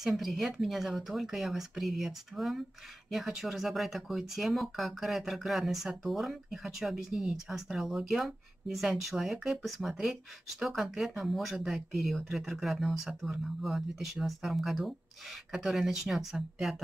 Всем привет, меня зовут Ольга, я вас приветствую. Я хочу разобрать такую тему, как ретроградный Сатурн, и хочу объединить астрологию, дизайн человека и посмотреть, что конкретно может дать период ретроградного Сатурна в 2022 году, который начнется 5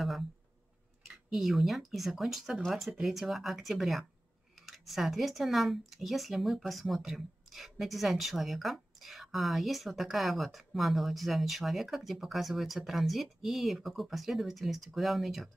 июня и закончится 23 октября. Соответственно, если мы посмотрим на дизайн человека, есть вот такая вот мандала дизайна человека, где показывается транзит и в какой последовательности, куда он идет.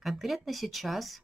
Конкретно сейчас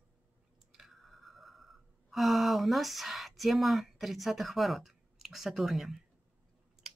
а, у нас тема 30-х ворот в Сатурне.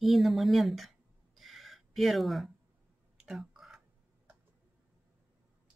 И на момент первого так,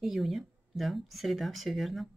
июня, да, среда, все верно,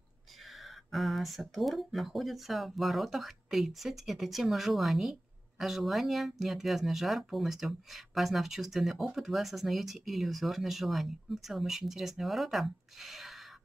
а Сатурн находится в воротах 30. Это тема желаний, а желание, неотвязный жар, полностью познав чувственный опыт, вы осознаете иллюзорность желаний. Ну, в целом очень интересные ворота.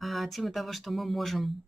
А, тема того, что мы можем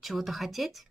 чего-то хотеть,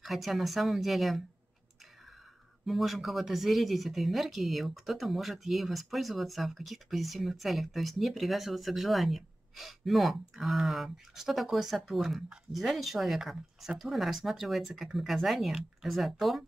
хотя на самом деле мы можем кого-то зарядить этой энергией, и кто-то может ей воспользоваться в каких-то позитивных целях, то есть не привязываться к желаниям. Но а, что такое Сатурн? В дизайне человека Сатурн рассматривается как наказание за то,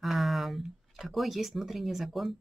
а, какой есть внутренний закон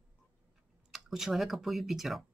у человека по Юпитеру.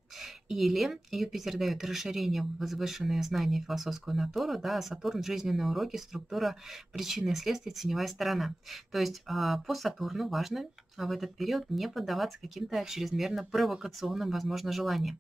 Или Юпитер дает расширение в возвышенные знания философскую натуру, да, а Сатурн – жизненные уроки, структура, причины и следствия, теневая сторона. То есть а, по Сатурну важно в этот период не поддаваться каким-то чрезмерно провокационным, возможно, желаниям.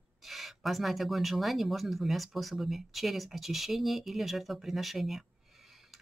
Познать огонь желаний можно двумя способами – через очищение или жертвоприношение.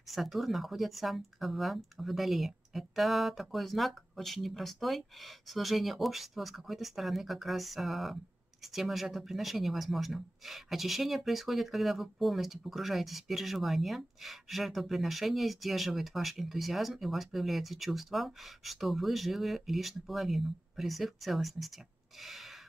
Сатурн находится в Водолее. Это такой знак очень непростой, служение обществу с какой-то стороны как раз а, с темой жертвоприношения возможно. Очищение происходит, когда вы полностью погружаетесь в переживания. Жертвоприношение сдерживает ваш энтузиазм, и у вас появляется чувство, что вы живы лишь наполовину. Призыв к целостности.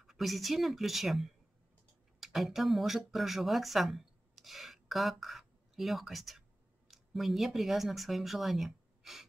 В позитивном ключе это может проживаться как легкость. Мы не привязаны к своим желаниям.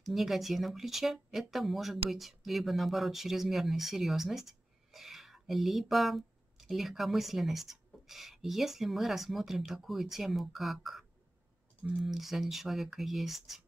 В негативном ключе это может быть либо наоборот чрезмерная серьезность, либо легкомысленность. Если мы рассмотрим такую тему, как дизайне человека есть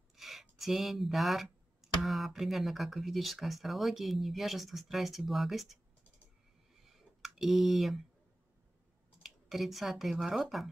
тень, дар, а, примерно как и в ведической астрологии, невежество, страсть и благость. И 30 ворота,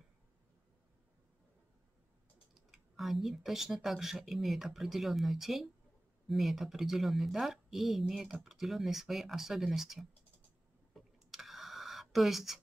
они точно так же имеют определенную тень, имеют определенный дар и имеют определенные свои особенности. То есть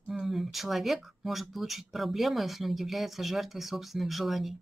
человек может получить проблему, если он является жертвой собственных желаний.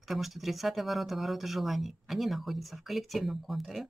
Потому что 30 ворота – ворота желаний. Они находятся в коллективном контуре.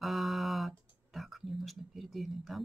А, так, мне нужно передвинуть, да?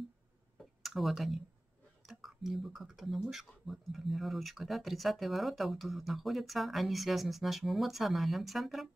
Вот они. Так, мне бы как-то на мышку, вот, например, ручка, да, 30 ворота вот тут вот находятся, они связаны с нашим эмоциональным центром,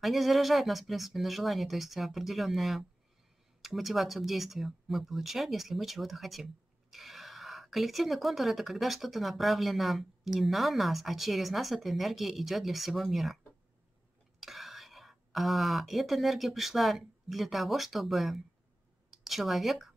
они заряжают нас, в принципе, на желание, то есть определенная мотивацию к действию мы получаем, если мы чего-то хотим. Коллективный контур – это когда что-то направлено не на нас, а через нас эта энергия идет для всего мира. А, эта энергия пришла для того, чтобы человек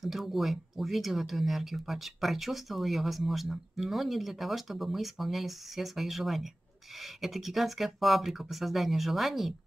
другой увидел эту энергию, прочувствовал ее, возможно, но не для того, чтобы мы исполняли все свои желания. Это гигантская фабрика по созданию желаний.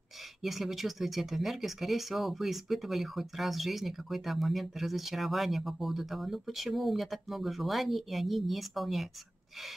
Если вы чувствуете эту энергию, скорее всего, вы испытывали хоть раз в жизни какой-то момент разочарования по поводу того, ну почему у меня так много желаний, и они не исполняются.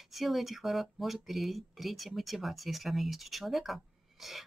Сила этих ворот может перевести третья мотивация, если она есть у человека –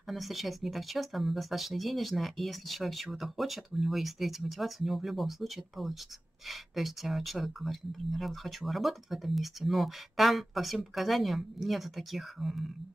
она встречается не так часто, она достаточно денежная, и если человек чего-то хочет, у него есть третья мотивация, у него в любом случае это получится. То есть а, человек говорит, например, я вот хочу работать в этом месте, но там по всем показаниям нет таких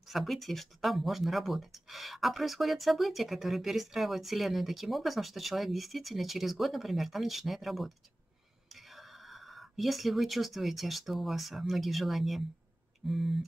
событий, что там можно работать. А происходят события, которые перестраивают Вселенную таким образом, что человек действительно через год, например, там начинает работать. Если вы чувствуете, что у вас а, многие желания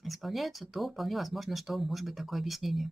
исполняются, то вполне возможно, что может быть такое объяснение.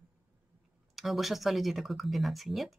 У большинства людей такой комбинации нет.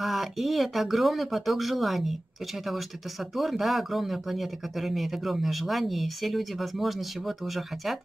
А, и это огромный поток желаний. Включая того, что это Сатурн, да, огромная планета, которая имеет огромное желание, и все люди, возможно, чего-то уже хотят.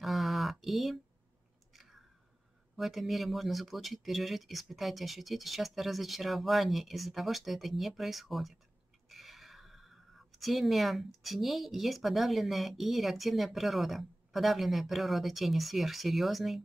А, и в этом мире можно заполучить, пережить, испытать, ощутить и часто разочарование из-за того, что это не происходит. В теме теней есть подавленная и реактивная природа. Подавленная природа тени сверхсерьезный,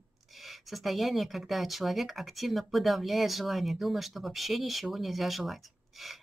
состояние, когда человек активно подавляет желание, думая, что вообще ничего нельзя желать.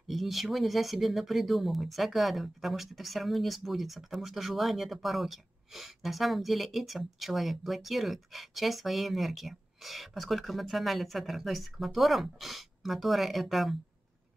Ничего нельзя себе напридумывать, загадывать, потому что это все равно не сбудется, потому что желание – это пороки. На самом деле этим человек блокирует часть своей энергии. Поскольку эмоциональный центр относится к моторам, моторы – это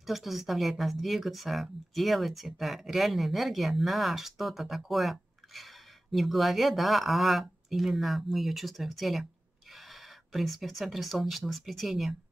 то, что заставляет нас двигаться, делать, это реальная энергия на что-то такое не в голове, да, а именно мы ее чувствуем в теле. В принципе, в центре солнечного сплетения –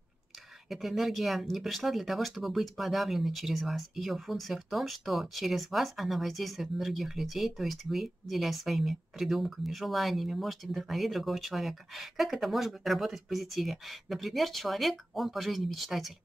эта энергия не пришла для того, чтобы быть подавленной через вас. Ее функция в том, что через вас она воздействует на других людей, то есть вы, делясь своими придумками, желаниями, можете вдохновить другого человека. Как это может быть работать в позитиве? Например, человек, он по жизни мечтатель.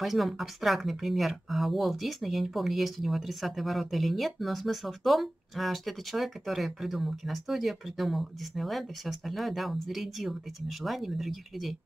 А, возьмем абстрактный пример а, Уолт Дисней, я не помню, есть у него 30-е ворота или нет, но смысл в том, а, что это человек, который придумал киностудию, придумал Диснейленд и все остальное, да, он зарядил вот этими желаниями других людей.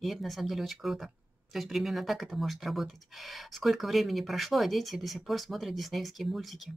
И это на самом деле очень круто. То есть примерно так это может работать. Сколько времени прошло, а дети до сих пор смотрят диснеевские мультики.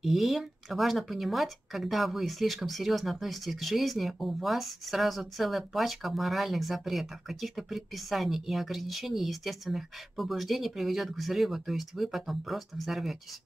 И важно понимать, когда вы слишком серьезно относитесь к жизни, у вас сразу целая пачка моральных запретов, каких-то предписаний и ограничений естественных побуждений приведет к взрыву, то есть вы потом просто взорветесь.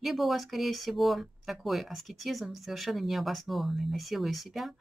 Либо у вас, скорее всего, такой аскетизм совершенно необоснованный, насилуя себя,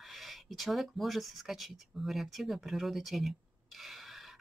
и человек может соскочить в реактивную природу тени.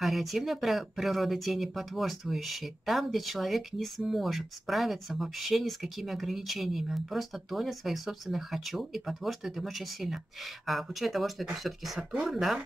А реактивная природа тени потворствующей, там, где человек не сможет справиться вообще ни с какими ограничениями. Он просто тонет в своих собственных «хочу» и потворствует им очень сильно. А учитывая того, что это все-таки Сатурн, да,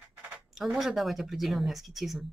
он может давать определенный аскетизм.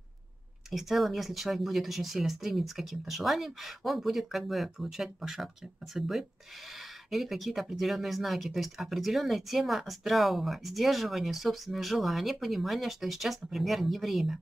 И в целом, если человек будет очень сильно стремиться к каким-то желаниям, он будет как бы получать по шапке от судьбы или какие-то определенные знаки. То есть определенная тема здравого сдерживания собственных желаний, понимания, что сейчас, например, не время.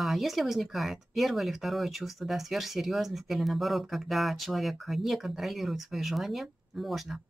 А если возникает первое или второе чувство, да, сверхсерьезности или наоборот, когда человек не контролирует свои желания, можно.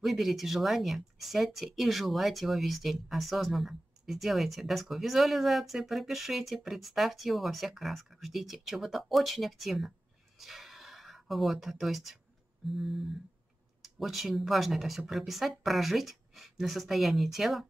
Выберите желание, сядьте и желайте его весь день осознанно. Сделайте доску визуализации, пропишите, представьте его во всех красках. Ждите чего-то очень активно. Вот, то есть очень важно это все прописать, прожить на состоянии тела.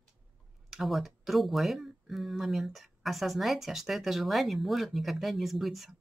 Вот, другой момент – осознайте, что это желание может никогда не сбыться.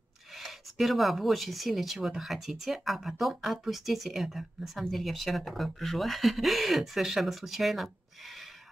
Сперва вы очень сильно чего-то хотите, а потом отпустите это. На самом деле я вчера такое прожила, совершенно случайно.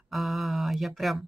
А, я прям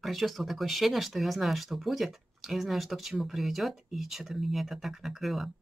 прочувствовала такое ощущение, что я знаю, что будет, я знаю, что к чему приведет, и что-то меня это так накрыло.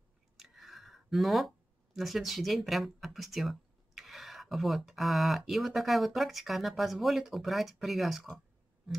Но на следующий день прям отпустила. Вот. А, и вот такая вот практика, она позволит убрать привязку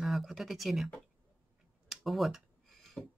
а, к вот этой теме. Вот.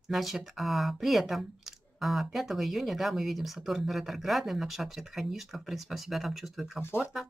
Значит, а, при этом 5 а, июня, да, мы видим Сатурн ретроградный в Накшатре Тхаништха, в принципе, он себя там чувствует комфортно.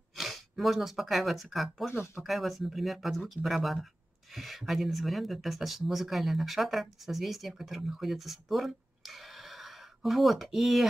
Можно успокаиваться как? Можно успокаиваться, например, под звуки барабанов. Один из вариантов – это достаточно музыкальная Накшатра, созвездие, в котором находится Сатурн. Вот, и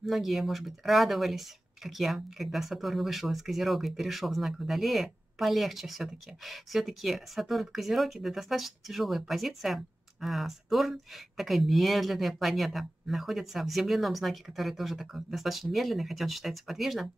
многие, может быть, радовались, как я, когда Сатурн вышел из Козерога и перешел в знак Водолея, полегче все-таки. Все-таки Сатурн в Козероге – это достаточно тяжелая позиция, Сатурн, такая медленная планета, находится в земляном знаке, который тоже такой достаточно медленный, хотя он считается подвижным,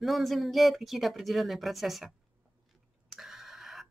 но он замедляет какие-то определенные процессы.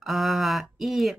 А, и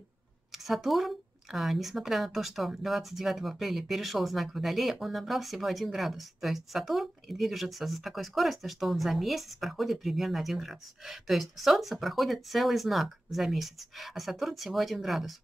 Сатурн а, несмотря на то, что 29 апреля перешел знак Водолея, он набрал всего 1 градус. То есть Сатурн движется с такой скоростью, что он за месяц проходит примерно 1 градус. То есть Солнце проходит целый знак за месяц, а Сатурн всего 1 градус.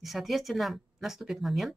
И, соответственно, наступит момент,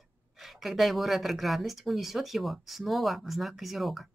когда его ретроградность унесет его снова в знак Козерога.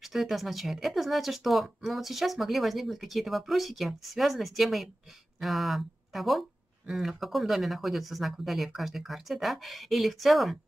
Что это означает? Это значит, что ну, вот сейчас могли возникнуть какие-то вопросики, связанные с темой а, того, в каком доме находится знак Водолея в каждой карте, да, или в целом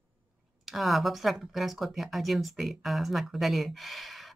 а, в абстрактном гороскопе 11 а, знак Водолея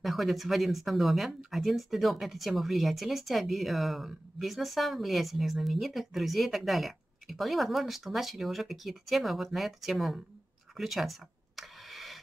находится в 11 доме. 11 дом – это тема влиятельности, э, бизнеса, влиятельных знаменитых, друзей и так далее. И вполне возможно, что начали уже какие-то темы вот на эту тему включаться.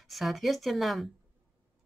Соответственно,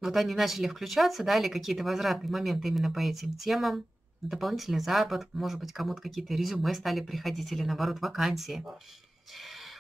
вот они начали включаться, дали какие-то возвратные моменты именно по этим темам, дополнительный заработок, может быть, кому-то какие-то резюме стали приходить или, наоборот, вакансии.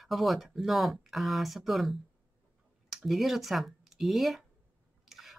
Вот, но а, Сатурн движется, и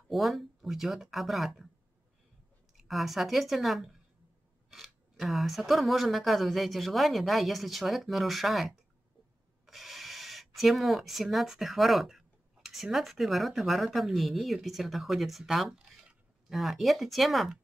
он уйдет обратно. А, соответственно, а, Сатурн может наказывать за эти желания, да, если человек нарушает тему 17-х ворот. 17-е ворота – ворота мнений, Юпитер находится там. А, и эта тема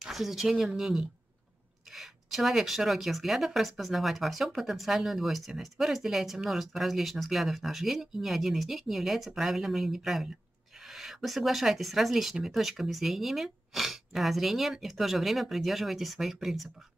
с изучением мнений. Человек широких взглядов распознавать во всем потенциальную двойственность. Вы разделяете множество различных взглядов на жизнь, и ни один из них не является правильным или неправильным. Вы соглашаетесь с различными точками зрениями, а, зрения и в то же время придерживаетесь своих принципов.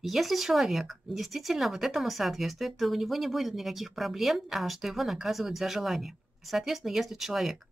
Если человек действительно вот этому соответствует, то у него не будет никаких проблем, а, что его наказывают за желание. Соответственно, если человек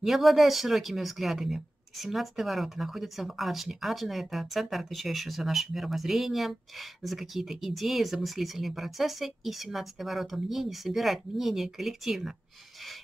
не обладает широкими взглядами, 17 ворота находится в Аджне. Аджна – это центр, отвечающий за наше мировоззрение, за какие-то идеи, за мыслительные процессы. И 17 ворота мнений, собирать мнение коллективно.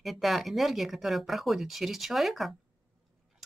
Это энергия, которая проходит через человека,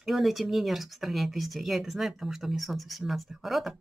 и он эти мнения распространяет везде. Я это знаю, потому что у меня солнце в 17 воротах.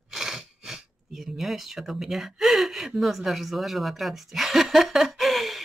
Извиняюсь, что-то у меня нос даже заложил от радости.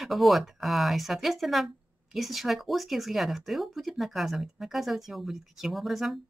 Вот, а, и, соответственно, если человек узких взглядов, то его будет наказывать. Наказывать его будет каким образом?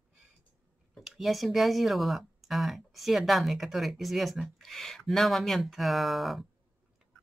Я симбиозировала а, все данные, которые известны на момент а,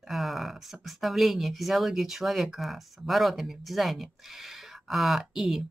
а, сопоставления физиологии человека с воротами в дизайне. А, и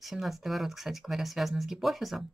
17 ворот, кстати говоря, связаны с гипофизом.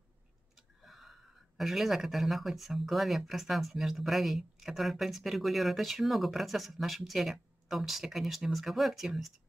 Железа, которая находится в голове, в пространстве между бровей, которая, в принципе, регулирует очень много процессов в нашем теле в том числе, конечно, и мозговую активность.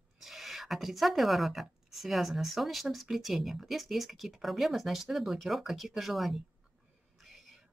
А 30 ворота связаны с солнечным сплетением. Вот если есть какие-то проблемы, значит, это блокировка каких-то желаний.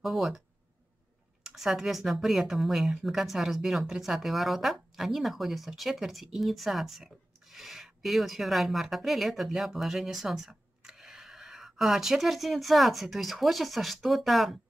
Вот. Соответственно, при этом мы на конца разберем 30 ворота. Они находятся в четверти инициации. Период февраль-март-апрель – это для положения Солнца. А, четверть инициации, то есть хочется что-то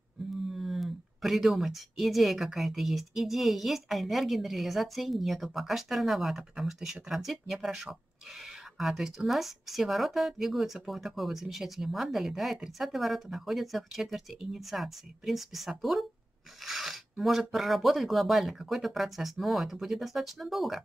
придумать. Идея какая-то есть. Идея есть, а энергии на реализации нету. Пока что рановато, потому что еще транзит не прошел. А, то есть у нас все ворота двигаются по вот такой вот замечательной мандале, да, и 30 ворота находятся в четверти инициации. В принципе, Сатурн может проработать глобально какой-то процесс, но это будет достаточно долго.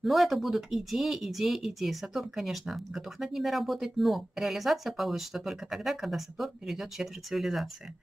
Но это будут идеи, идеи, идеи. Сатурн, конечно, готов над ними работать, но реализация получится только тогда, когда Сатурн перейдет в четверть цивилизации.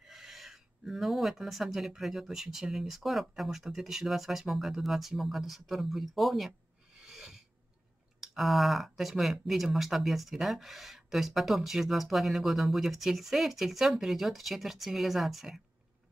Ну, это на самом деле пройдет очень сильно не скоро, потому что в 2028 году, 2027 году Сатурн будет в Овне. А, то есть мы видим масштаб бедствий, да? То есть потом, через два с половиной года он будет в Тельце, и в Тельце он перейдет в четверть цивилизации.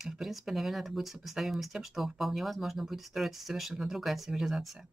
И, в принципе, наверное, это будет сопоставимо с тем, что вполне возможно будет строиться совершенно другая цивилизация.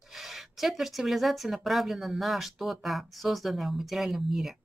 Четверть цивилизации направлена на что-то созданное в материальном мире.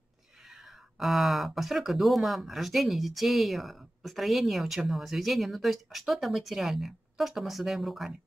А, постройка дома, рождение детей, построение учебного заведения, ну то есть что-то материальное, то, что мы создаем руками.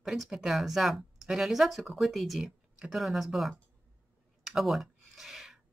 В принципе, это за реализацию какой-то идеи, которая у нас была. Вот.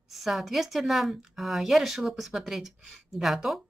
Соответственно, а, я решила посмотреть дату,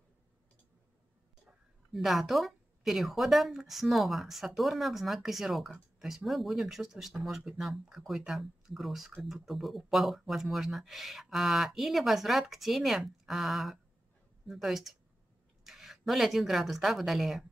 дату перехода снова Сатурна в знак Козерога. То есть мы будем чувствовать, что, может быть, нам какой-то груз как будто бы упал, возможно. А, или возврат к теме, ну, то есть 0,1 градус, да, Водолея.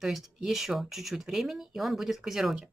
То есть еще чуть-чуть времени, и он будет в Козероге.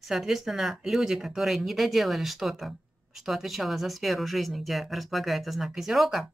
Соответственно, люди, которые не доделали что-то, что отвечало за сферу жизни, где располагается знак Козерога,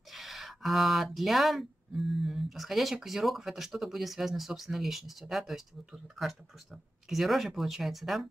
а, для восходящих козерогов это что-то будет связано с собственной личностью, да, то есть вот тут вот карта просто козерожья получается, да.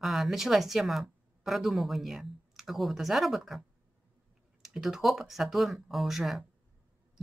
А, началась тема продумывания какого-то заработка, и тут хоп, Сатурн уже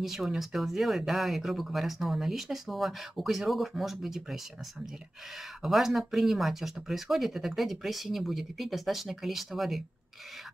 ничего не успел сделать, да, и, грубо говоря, снова наличное слово, у козерогов может быть депрессия на самом деле. Важно принимать все, что происходит, и тогда депрессии не будет, и пить достаточное количество воды.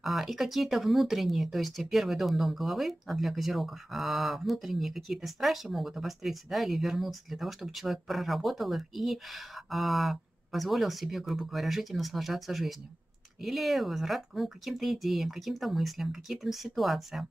А, и какие-то внутренние, то есть первый дом, дом головы а, для козерогов, а, внутренние какие-то страхи могут обостриться, да, или вернуться для того, чтобы человек проработал их и позволил себе, грубо говоря, жить и наслаждаться жизнью. Или возврат ну, к каким-то идеям, каким-то мыслям, каким-то ситуациям.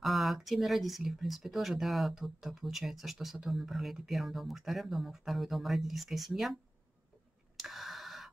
А к теме родителей, в принципе, тоже, да, тут получается, что Сатурн направляет и первым домом, и вторым домом, второй дом – родительская семья.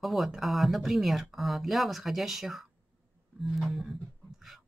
Вот, а, например, а, для восходящих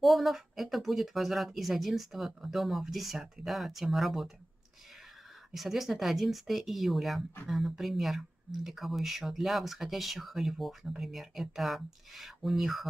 овнов это будет возврат из 11 дома в 10, да, тема работы. И, соответственно, это 11 июля. А, например, для кого еще? Для восходящих львов, например. Это у них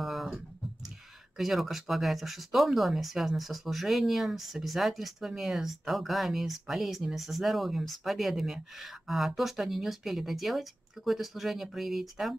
Козерог располагается в шестом доме, связано со служением, с обязательствами, с долгами, с болезнями, со здоровьем, с победами. А то, что они не успели доделать, какое-то служение проявить, да,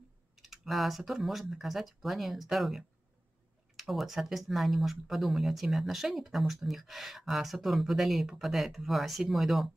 а Сатурн может наказать в плане здоровья. Вот, соответственно, они, может быть, подумали о теме отношений, потому что у них а, Сатурн в Водолее попадает в седьмой дом.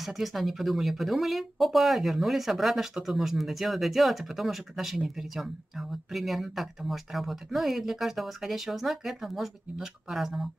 Соответственно, они подумали, подумали, опа, вернулись обратно, что-то нужно доделать, доделать, а потом уже к отношениям перейдем. А вот примерно так это может работать. Ну и для каждого восходящего знака это может быть немножко по-разному.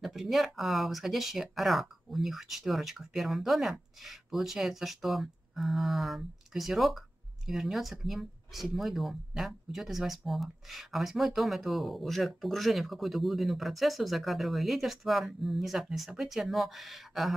Например, а, восходящий рак, у них четверочка в первом доме, получается, что Козерог вернется к ним седьмой дом, да, уйдет из восьмого. А восьмой дом – это уже погружение в какую-то глубину процессов, закадровое лидерство, внезапные события, но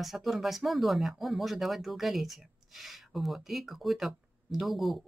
Сатурн в восьмом доме, он может давать долголетие. Вот, и какую-то долгую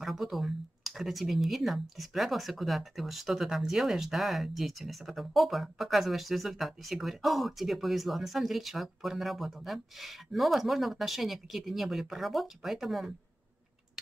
работу когда тебя не видно, ты спрятался куда-то, ты вот что-то там делаешь, да, деятельность, а потом, опа, показываешь результат, и все говорят, о, тебе повезло, а на самом деле человек упорно работал, да. Но, возможно, в отношениях какие-то не были проработки, поэтому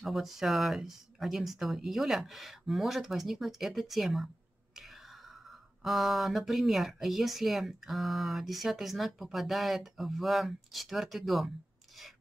вот с 11 июля может возникнуть эта тема. А, например, если а, десятый знак попадает в четвертый дом,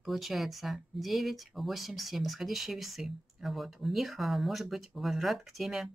получается 9, 8, 7, исходящие весы. Вот, у них а, может быть возврат к теме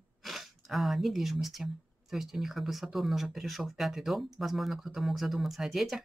недвижимости. То есть у них как бы Сатурн уже перешел в пятый дом. Возможно, кто-то мог задуматься о детях,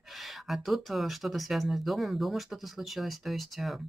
а тут э, что-то связанное с домом, дома что-то случилось. То есть э,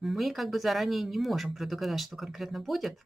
мы как бы заранее не можем предугадать, что конкретно будет,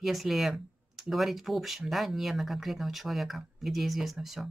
если говорить в общем, да, не на конкретного человека, где известно все,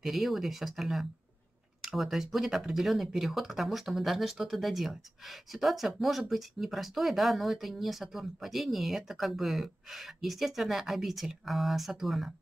периоды и все остальное. Вот, то есть будет определенный переход к тому, что мы должны что-то доделать. Ситуация может быть непростой, да, но это не Сатурн в падении, это как бы естественная обитель а, Сатурна.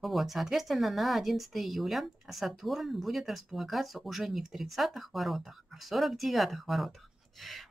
Вот, соответственно, на 11 июля Сатурн будет располагаться уже не в 30-х воротах, а в 49-х воротах.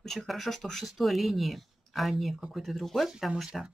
Очень хорошо, что в шестой линии, а не в какой-то другой, потому что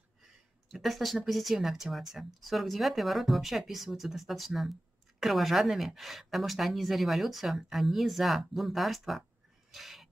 это достаточно позитивная активация. 49-е ворота вообще описываются достаточно кровожадными, потому что они за революцию, они за бунтарство.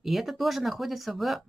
И это тоже находится в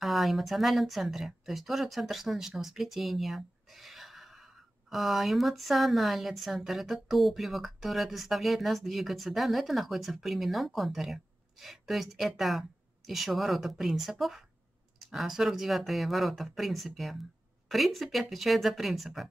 а, эмоциональном центре, то есть тоже центр солнечного сплетения. А, эмоциональный центр – это топливо, которое заставляет нас двигаться, да, но это находится в племенном контуре. То есть это еще ворота принципов. 49-е а ворота, в принципе, в принципе, отвечает за принципы.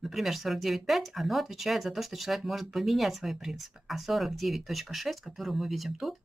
Например, 49.5, оно отвечает за то, что человек может поменять свои принципы. А 49.6, которую мы видим тут,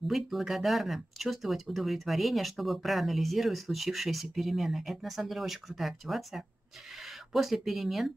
быть благодарным, чувствовать удовлетворение, чтобы проанализировать случившиеся перемены. Это на самом деле очень крутая активация. После перемен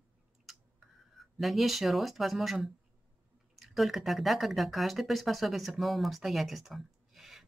дальнейший рост возможен только тогда, когда каждый приспособится к новым обстоятельствам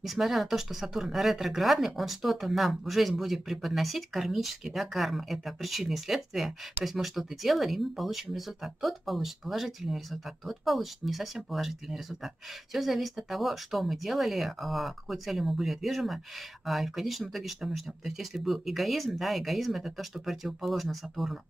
несмотря на то, что Сатурн ретроградный, он что-то нам в жизнь будет преподносить кармически, да, карма – это причины и следствия, то есть мы что-то делали, и мы получим результат. Тот получит положительный результат, тот получит не совсем положительный результат. Все зависит от того, что мы делали, а, какой целью мы были движимы, а, и в конечном итоге, что мы ждем. То есть если был эгоизм, да, эгоизм – это то, что противоположно Сатурну.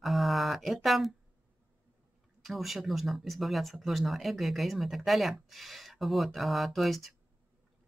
А, это ну, вообще нужно избавляться от ложного эго, эгоизма и так далее. Вот, то есть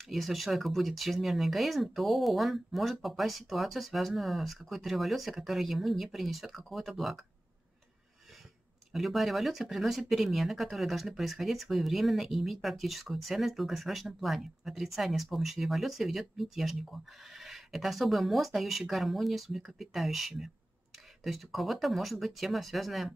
если у человека будет чрезмерный эгоизм, то он может попасть в ситуацию, связанную с какой-то революцией, которая ему не принесет какого-то блага. Любая революция приносит перемены, которые должны происходить своевременно и иметь практическую ценность в долгосрочном плане. Отрицание с помощью революции ведет к мятежнику. Это особый мост, дающий гармонию с млекопитающими. То есть у кого-то может быть тема, связанная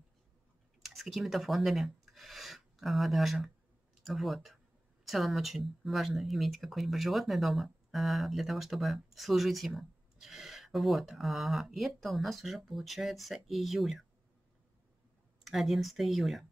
с какими-то фондами а, даже. Вот в целом очень важно иметь какое-нибудь животное дома а, для того, чтобы служить ему. Вот, а, и это у нас уже получается июль, 11 июля.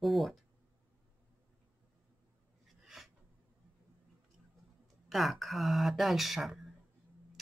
Вот. Так, а, дальше.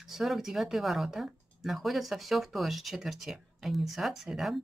49 ворота находятся все в той же четверти инициации, да,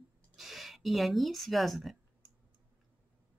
и они связаны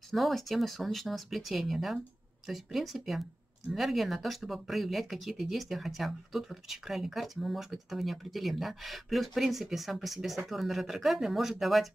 Снова с темой солнечного сплетения, да. То есть, в принципе, энергия на то, чтобы проявлять какие-то действия, хотя тут вот в чакральной карте мы, может быть, этого не определим, да. Плюс, в принципе, сам по себе Сатурн ретроградный может давать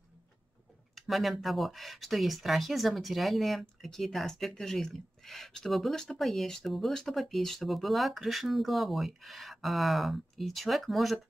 момент того, что есть страхи за материальные какие-то аспекты жизни. чтобы было что поесть, чтобы было что попить, чтобы была крыша над головой. А, и человек может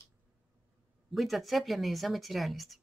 быть зацепленный за материальность.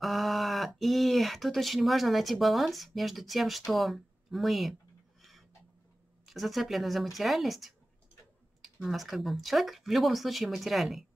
А, и тут очень важно найти баланс между тем, что мы зацеплены за материальность, у нас как бы человек в любом случае материальный.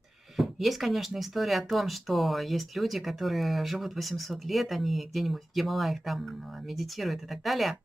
Есть, конечно, история о том, что есть люди, которые живут 800 лет, они где-нибудь в Гималаях там а, медитируют и так далее.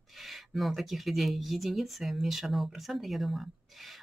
Но таких людей единицы, меньше одного процента, я думаю.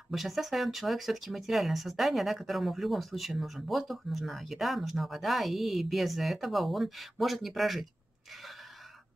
В большинстве своем человек все-таки материальное создание, да, которому в любом случае нужен воздух, нужна еда, нужна вода, и без этого он может не прожить.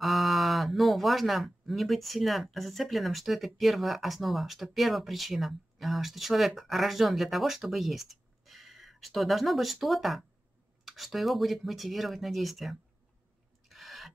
А, но важно не быть сильно зацепленным, что это первая основа, что первая причина, а, что человек рожден для того, чтобы есть, что должно быть что-то, что его будет мотивировать на действие.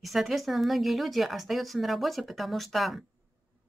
И, соответственно, многие люди остаются на работе, потому что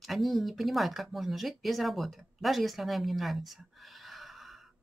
они не понимают, как можно жить без работы, даже если она им не нравится.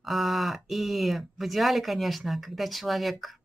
А, и в идеале, конечно, когда человек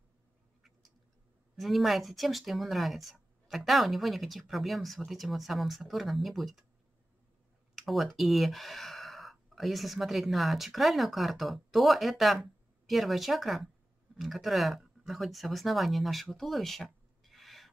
занимается тем, что ему нравится, тогда у него никаких проблем с вот этим вот самым Сатурном не будет. Вот, и если смотреть на чакральную карту, то это первая чакра, которая находится в основании нашего туловища,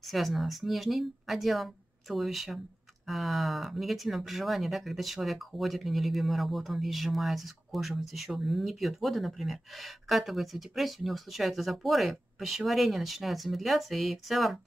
связана с нижним отделом туловища, а, в негативном проживании, да, когда человек ходит на нелюбимую работу, он весь сжимается, скукоживается, еще не пьет воду, например, вкатывается в депрессию, у него случаются запоры, пищеварение начинает замедляться, и в целом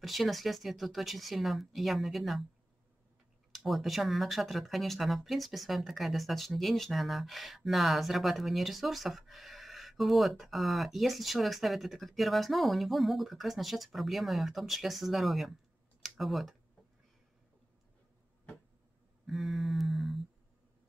причина следствия тут очень сильно явно видна. Вот, причем Накшатра, конечно, она в принципе своем такая достаточно денежная, она на зарабатывание ресурсов. Вот, а, если человек ставит это как первую основу, у него могут как раз начаться проблемы, в том числе со здоровьем. Вот.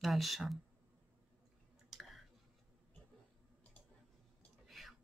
Дальше.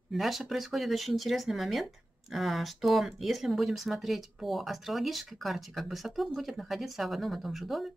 Дальше происходит очень интересный момент, а, что если мы будем смотреть по астрологической карте, как бы Сатурн будет находиться в одном и том же доме.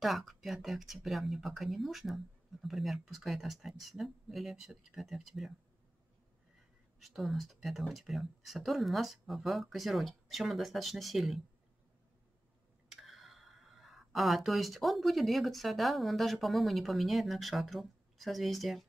Так, 5 октября мне пока не нужно. Например, пускай это останется, да? Или все-таки 5 октября? Что у нас тут 5 октября? Сатурн у нас в Козероге. Причем он достаточно сильный. А, то есть он будет двигаться, да, он даже, по-моему, не поменяет Накшатру созвездие.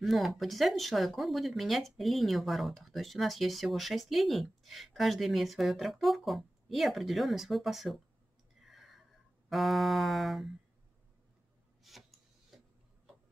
Но по дизайну человека он будет менять линию в воротах. То есть у нас есть всего 6 линий, каждая имеет свою трактовку и определенный свой посыл.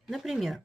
Например,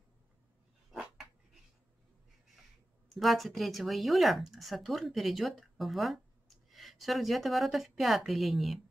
23 июля Сатурн перейдет в 49 ворота в пятой линии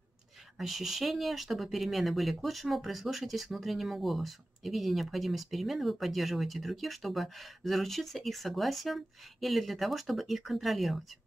ощущение, чтобы перемены были к лучшему, прислушайтесь к внутреннему голосу. Видя необходимость перемен, вы поддерживаете других, чтобы заручиться их согласием или для того, чтобы их контролировать.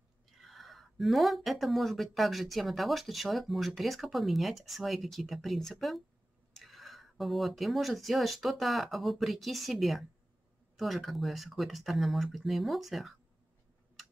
Но это может быть также тема того, что человек может резко поменять свои какие-то принципы, вот, и может сделать что-то вопреки себе. Тоже как бы с какой-то стороны может быть на эмоциях.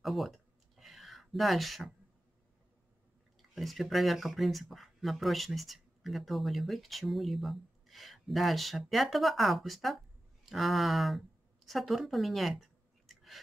Вот. Дальше. В принципе, проверка принципов на прочность. Готовы ли вы к чему-либо. Дальше. 5 августа а, Сатурн поменяет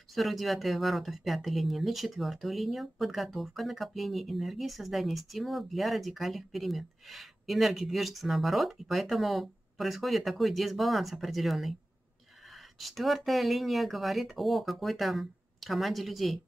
49 ворота в пятой линии на четвертую линию. Подготовка, накопление энергии, создание стимулов для радикальных перемен. Энергия движется наоборот, и поэтому происходит такой дисбаланс определенный. Четвертая линия говорит о какой-то команде людей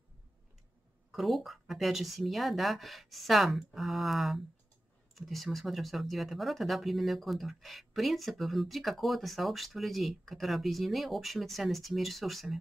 круг, опять же, семья, да, сам, а, вот если мы смотрим 49 ворота, да, племенной контур, принципы внутри какого-то сообщества людей, которые объединены общими ценностями и ресурсами.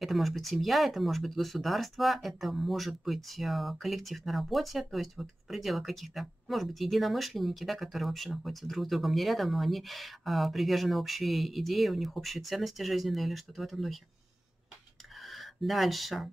Это может быть семья, это может быть государство, это может быть э, коллектив на работе, то есть вот в пределах каких-то, может быть, единомышленники, да, которые вообще находятся друг с другом не рядом, но они э, привержены общей идее, у них общие ценности жизненные или что-то в этом духе. Дальше.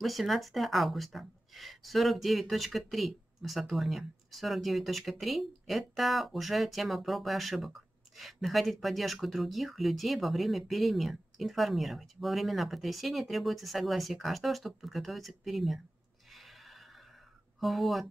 18 августа. 49.3 в Сатурне. 49.3 – это уже тема проб и ошибок. Находить поддержку других людей во время перемен. Информировать. Во времена потрясения требуется согласие каждого, чтобы подготовиться к переменам. Вот.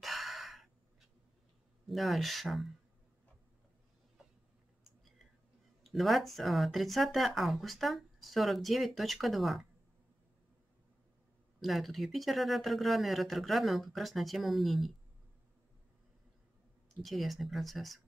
Дальше. 20, 30 августа 49.2. Да, тут Юпитер ретроградный, ретроградный он как раз на тему мнений. Интересный процесс.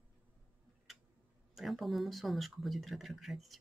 Прям по моему солнышку будет ретроградить.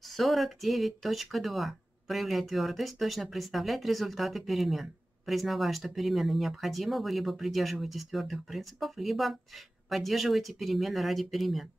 49.2. Проявлять твердость, точно представлять результаты перемен. Признавая, что перемены необходимы, вы либо придерживаетесь твердых принципов, либо поддерживаете перемены ради перемен.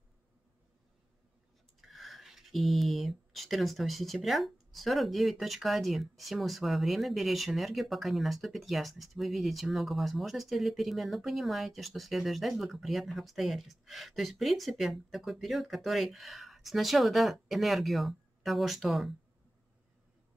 И 14 сентября 49.1. Всему свое время беречь энергию, пока не наступит ясность. Вы видите много возможностей для перемен, но понимаете, что следует ждать благоприятных обстоятельств. То есть, в принципе, такой период, который сначала да, энергию того, что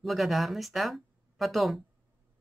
благодарность, да, потом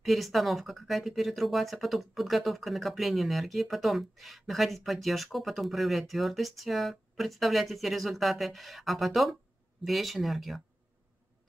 перестановка какая-то перетрубаться, потом подготовка накопления энергии, потом находить поддержку, потом проявлять твердость, э, представлять эти результаты, а потом беречь энергию.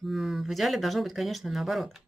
В идеале должно быть, конечно, наоборот.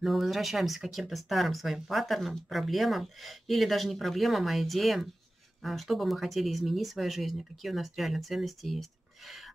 Но мы возвращаемся к каким-то старым своим паттернам, проблемам, или даже не проблемам, а идеям, а, что бы мы хотели изменить в своей жизни, какие у нас реально ценности есть.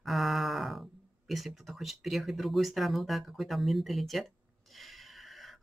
А, если кто-то хочет переехать в другую страну, да, какой там менталитет.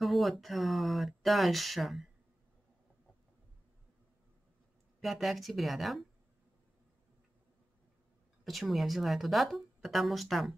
Вот, а, дальше. 5 октября, да? Почему я взяла эту дату? Потому что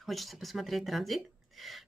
Хочется посмотреть транзит,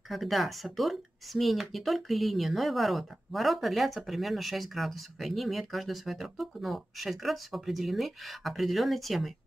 когда Сатурн сменит не только линию, но и ворота. Ворота длятся примерно 6 градусов, и они имеют каждую свою трактовку, но 6 градусов определены определенной темой.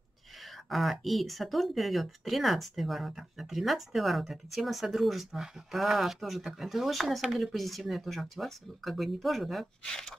А, и Сатурн перейдет в 13 ворота. А 13 ворота – это тема содружества. Это тоже так. Это очень, на самом деле, позитивная тоже активация. Ну, как бы не тоже, да,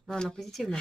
но она позитивная.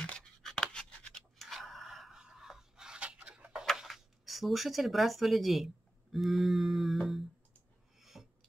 Слушатель братства людей. М-м-м.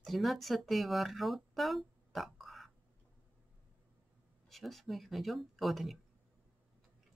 Тринадцатые ворота. Так. Сейчас мы их найдем. Вот они.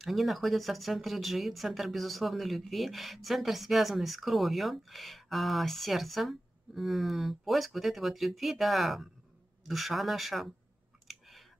Они находятся в центре G, центр безусловной любви, центр, связанный с кровью, а, сердцем, поиск вот этой вот любви, да, душа наша.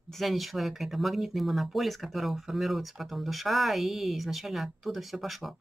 В дизайне человека это магнитный монополис, с которого формируется потом душа, и изначально оттуда все пошло.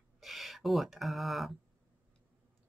Вот.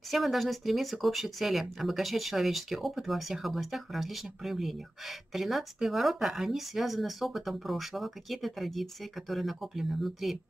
Все мы должны стремиться к общей цели – обогащать человеческий опыт во всех областях в различных проявлениях. Тринадцатые ворота, они связаны с опытом прошлого, какие-то традиции, которые накоплены внутри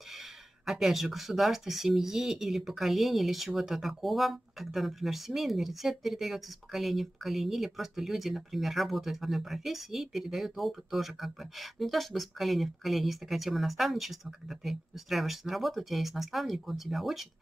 опять же, государства, семьи или поколения, или чего-то такого, когда, например, семейный рецепт передается с поколения в поколение, или просто люди, например, работают в одной профессии и передают опыт тоже как бы, ну не то чтобы с поколения в поколение, есть такая тема наставничества, когда ты устраиваешься на работу, у тебя есть наставник, он тебя учит,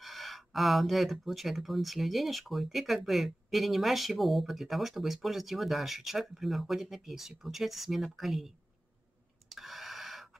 а он для этого получает дополнительную денежку, и ты как бы перенимаешь его опыт для того, чтобы использовать его дальше. Человек, например, уходит на пенсию, получается смена поколений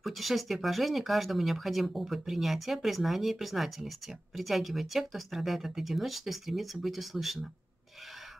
путешествии по жизни каждому необходим опыт принятия, признания и признательности. Притягивает тех, кто страдает от одиночества и стремится быть услышанным.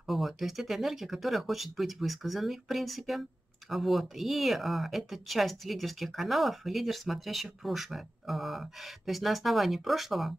Вот, то есть это энергия, которая хочет быть высказанной, в принципе. Вот, и а, это часть лидерских каналов и лидер, смотрящий в прошлое. А, то есть на основании прошлого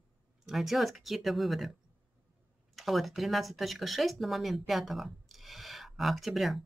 а, делать какие-то выводы. Вот, 13.6 на момент 5 октября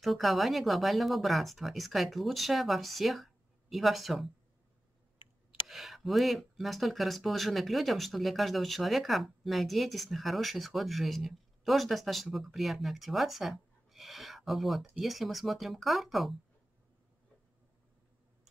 Толкование глобального братства. Искать лучшее во всех и во всем. Вы настолько расположены к людям, что для каждого человека надеетесь на хороший исход в жизни. Тоже достаточно благоприятная активация. Вот. Если мы смотрим карту,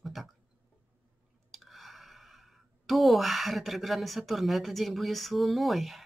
вот так, то ретроградный Сатурн на этот день будет с Луной –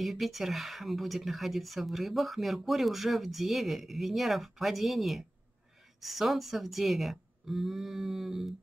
Юпитер будет находиться в рыбах, Меркурий уже в Деве, Венера в падении, Солнце в Деве. М-м-м.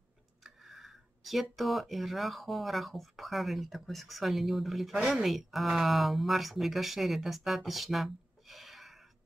Кето и Рахо, Рахо в Пхаране такой сексуально неудовлетворенный, а Марс в Мригашере достаточно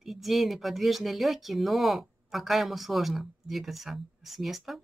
идейный, подвижный, легкий, но пока ему сложно двигаться с места.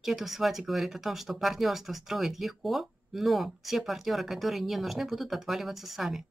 Кету Свати говорит о том, что партнерство строить легко, но те партнеры, которые не нужны, будут отваливаться сами.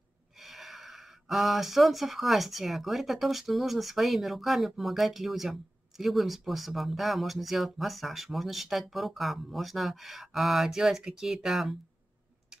А, солнце в хасте говорит о том, что нужно своими руками помогать людям любым способом, да, можно сделать массаж, можно читать по рукам, можно а, делать какие-то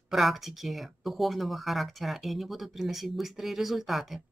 практики духовного характера, и они будут приносить быстрые результаты.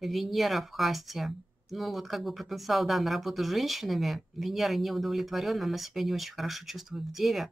Венера в хасте, ну вот как бы потенциал, да, на работу с женщинами, Венера не удовлетворена, она себя не очень хорошо чувствует в Деве,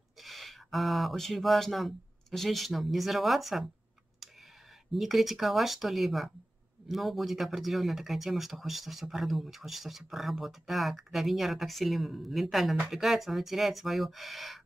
очень важно женщинам не зарываться, не критиковать что-либо, но будет определенная такая тема, что хочется все продумать, хочется все проработать. Да, когда Венера так сильно ментально напрягается, она теряет свою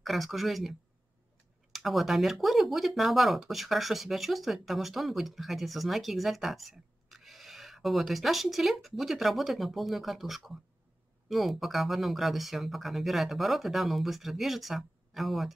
краску жизни. Вот, а Меркурий будет наоборот, очень хорошо себя чувствовать, потому что он будет находиться в знаке экзальтации. Вот, то есть наш интеллект будет работать на полную катушку. Ну, пока в одном градусе он пока набирает обороты, да, но он быстро движется. Вот.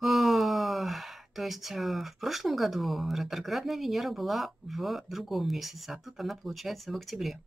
То есть э, в прошлом году ретроградная Венера была в другом месяце, а тут она получается в октябре.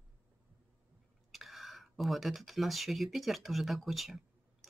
Вот, и тут у нас еще Юпитер тоже до кучи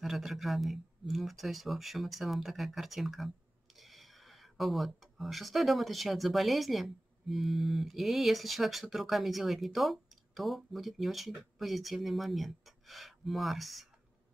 ретроградный. Ну, то есть, в общем и целом, такая картинка. Вот. Шестой дом отвечает за болезни. И если человек что-то руками делает не то, то будет не очень позитивный момент. Марс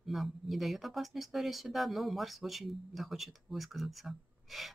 нам не дает опасной истории сюда, но Марс очень захочет высказаться.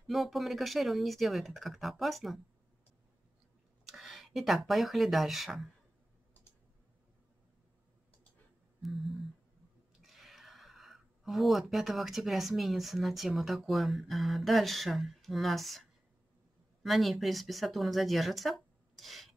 Но по Мригашере он не сделает это как-то опасно. Итак, поехали дальше. Вот, 5 октября сменится на тему такое. А, дальше у нас на ней, в принципе, Сатурн задержится.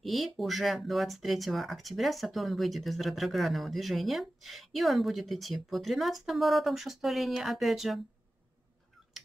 И уже 23 октября Сатурн выйдет из ретроградного движения. И он будет идти по 13 воротам шестой линии, опять же,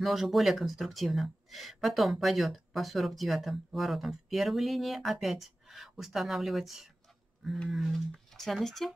но уже более конструктивно. Потом пойдет по 49 воротам в первой линии, опять устанавливать ценности,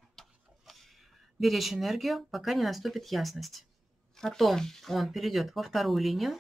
беречь энергию, пока не наступит ясность. Потом он перейдет во вторую линию,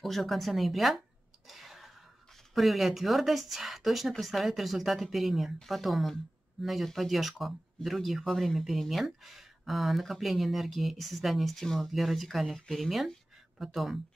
уже в конце ноября, проявляет твердость, точно представляет результаты перемен. Потом он найдет поддержку других во время перемен, а, накопление энергии и создание стимулов для радикальных перемен, потом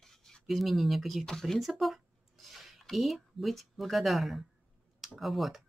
изменение каких-то принципов и быть благодарным. Вот.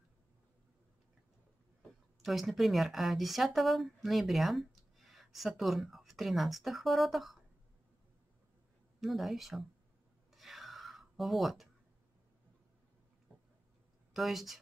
То есть, например, 10 э, ноября Сатурн в 13 воротах. Ну да, и все. Вот. То есть,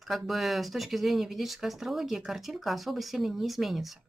как бы с точки зрения ведической астрологии, картинка особо сильно не изменится.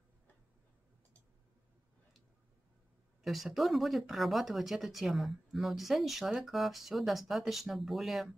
То есть Сатурн будет прорабатывать эту тему. Но в дизайне человека все достаточно более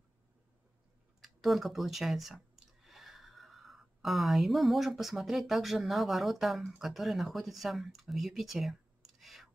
тонко получается. А, и мы можем посмотреть также на ворота, которые находятся в Юпитере.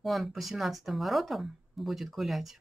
Он по 17 воротам будет гулять.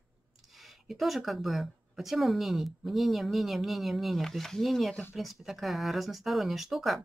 И тоже как бы по тему мнений. Мнение, мнение, мнение, мнение. То есть мнение это, в принципе, такая разносторонняя штука,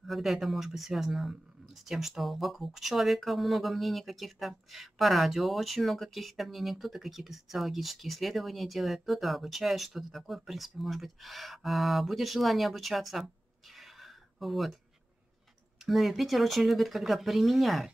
когда это может быть связано с тем, что вокруг человека много мнений каких-то, по радио очень много каких-то мнений, кто-то какие-то социологические исследования делает, кто-то обучает, что-то такое, в принципе, может быть, а, будет желание обучаться. Вот. Но Юпитер очень любит, когда применяют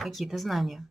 какие-то знания.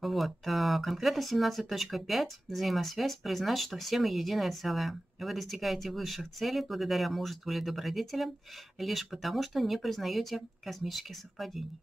Вот. А, конкретно 17.5. Взаимосвязь. Признать, что все мы единое целое. Вы достигаете высших целей благодаря мужеству или добродетелям лишь потому, что не признаете космических совпадений.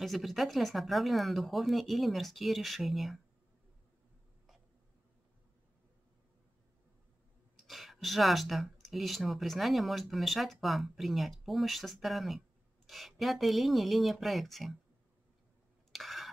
Изобретательность направлена на духовные или мирские решения. Жажда личного признания может помешать вам принять помощь со стороны. Пятая линия – линия проекции –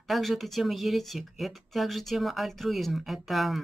также это тема еретик. Это также тема альтруизм. Это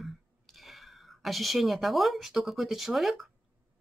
ощущение того, что какой-то человек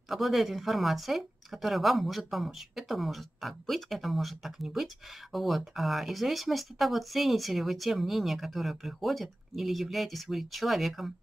обладает информацией, которая вам может помочь. Это может так быть, это может так не быть. Вот. А, и в зависимости от того, цените ли вы те мнения, которые приходят, или являетесь вы человеком,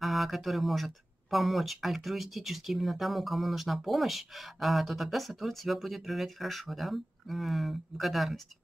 а, который может помочь альтруистически именно тому, кому нужна помощь, а, то тогда Сатурн себя будет проявлять хорошо, да, благодарность.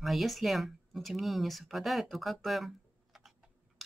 А если эти мнения не совпадают, то как бы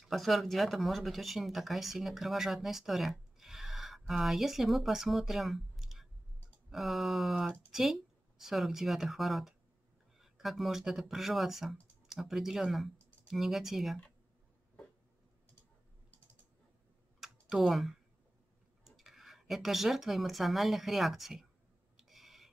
по 49 может быть очень такая сильно кровожадная история. А если мы посмотрим э, тень 49-х ворот, как может это проживаться в определенном негативе, то это жертва эмоциональных реакций.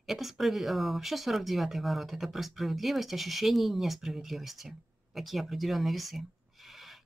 Это справед... Э, вообще 49-й ворот. Это про справедливость, ощущение несправедливости. Такие определенные весы.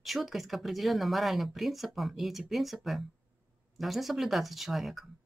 Чуткость к определенным моральным принципам, и эти принципы должны соблюдаться человеком.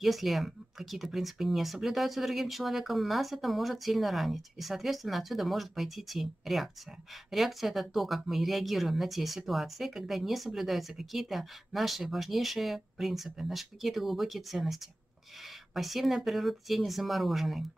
Если какие-то принципы не соблюдаются другим человеком, нас это может сильно ранить. И, соответственно, отсюда может пойти тень, реакция. Реакция – это то, как мы реагируем на те ситуации, когда не соблюдаются какие-то наши важнейшие принципы, наши какие-то глубокие ценности. Пассивная природа тени замороженной.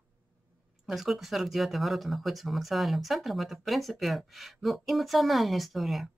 Насколько 49-е ворота находятся в эмоциональном центре, это, в принципе, ну, эмоциональная история.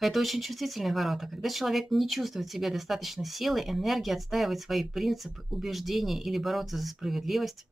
Это очень чувствительные ворота. Когда человек не чувствует в себе достаточно силы, энергии отстаивать свои принципы, убеждения или бороться за справедливость,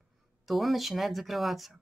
то он начинает закрываться.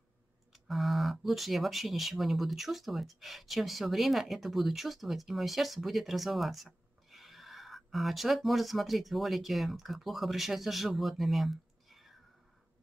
А, лучше я вообще ничего не буду чувствовать, чем все время это буду чувствовать, и мое сердце будет развиваться. А, человек может смотреть ролики, как плохо обращаются с животными.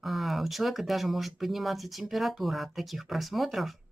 А, у человека даже может подниматься температура от таких просмотров –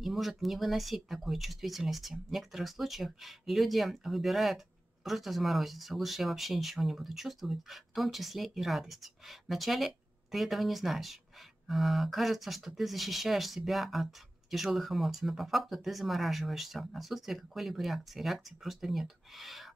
и может не выносить такой чувствительности. В некоторых случаях люди выбирают просто заморозиться. Лучше я вообще ничего не буду чувствовать, в том числе и радость. Вначале ты этого не знаешь. А, кажется, что ты защищаешь себя от тяжелых эмоций, но по факту ты замораживаешь все. Отсутствие какой-либо реакции. Реакции просто нет.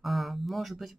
А, может быть,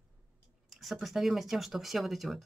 сопоставимо с тем, что все вот эти вот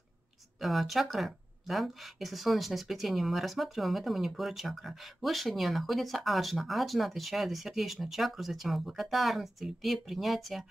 а, чакры, да? Если солнечное сплетение мы рассматриваем, это манипура чакра. Выше нее находится аджна. Аджна отвечает за сердечную чакру, за тему благодарности, любви, принятия.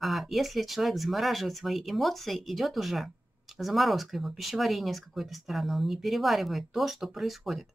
А если человек замораживает свои эмоции, идет уже заморозка его, пищеварение с какой-то стороны, он не переваривает то, что происходит.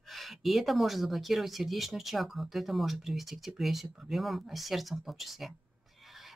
И это может заблокировать сердечную чакру, то это может привести к депрессии, к проблемам с сердцем в том числе.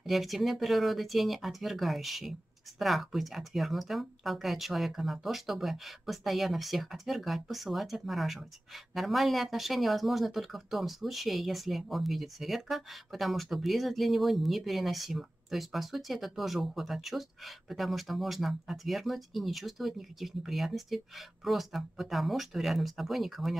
Реактивная природа тени отвергающей. Страх быть отвергнутым толкает человека на то, чтобы постоянно всех отвергать, посылать, отмораживать. Нормальные отношения возможны только в том случае, если он видится редко, потому что близость для него непереносима. То есть, по сути, это тоже уход от чувств, потому что можно отвергнуть и не чувствовать никаких неприятностей, просто потому, что рядом с тобой никого не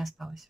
осталось.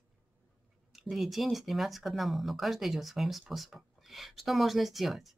Две тени стремятся к одному, но каждый идет своим способом. Что можно сделать?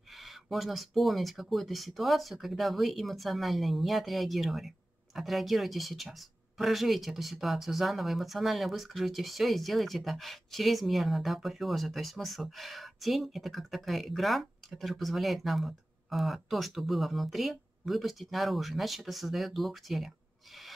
Можно вспомнить какую-то ситуацию, когда вы эмоционально не отреагировали. Отреагируйте сейчас. Проживите эту ситуацию заново, эмоционально выскажите все и сделайте это чрезмерно, до апофеоза. То есть смысл. Тень – это как такая игра, которая позволяет нам вот а, то, что было внутри, выпустить наружу. Иначе это создает блок в теле,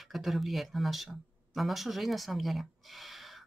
который влияет на нашу, на нашу жизнь на самом деле.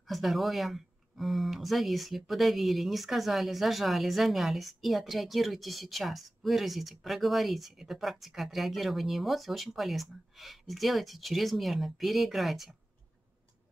Здоровье, зависли, подавили, не сказали, зажали, замялись. И отреагируйте сейчас, выразите, проговорите. Эта практика отреагирования эмоций очень полезна. Сделайте чрезмерно, переиграйте.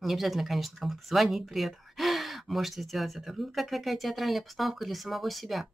Не обязательно, конечно, кому-то звонить при этом. Можете сделать это. Ну, как такая театральная постановка для самого себя.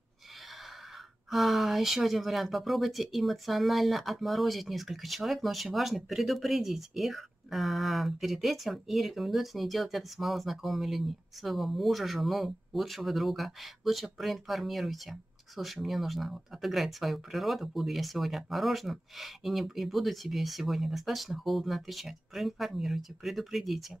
А, еще один вариант. Попробуйте эмоционально отморозить несколько человек, но очень важно предупредить их перед этим и рекомендуется не делать это с малознакомыми людьми. Своего мужа, жену, лучшего друга. Лучше проинформируйте. Слушай, мне нужно вот отыграть свою природу, буду я сегодня отмороженным, и, не, и буду тебе сегодня достаточно холодно отвечать. Проинформируйте, предупредите.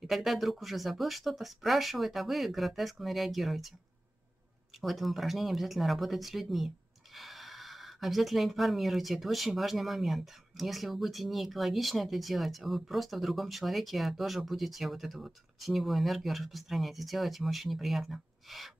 И тогда друг уже забыл что-то, спрашивает, а вы гротескно реагируете. В этом упражнении обязательно работать с людьми. Обязательно информируйте, это очень важный момент. Если вы будете не экологично это делать, вы просто в другом человеке тоже будете вот эту вот теневую энергию распространять, и сделать ему очень неприятно.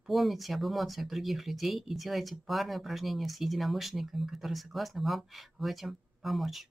Помните об эмоциях других людей и делайте парные упражнения с единомышленниками, которые согласны вам в этом помочь.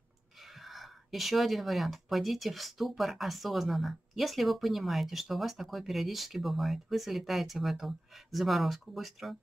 Еще один вариант. Впадите в ступор осознанно. Если вы понимаете, что у вас такое периодически бывает, вы залетаете в эту заморозку быструю,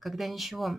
когда ничего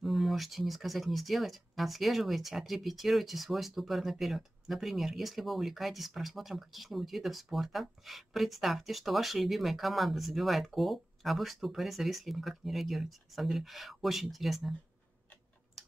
можете не сказать, не сделать, отслеживайте, отрепетируйте свой ступор наперед. Например, если вы увлекаетесь просмотром каких-нибудь видов спорта, представьте, что ваша любимая команда забивает гол, а вы в ступоре зависли никак не реагируете. На самом деле, очень интересная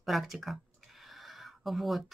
практика. Вот.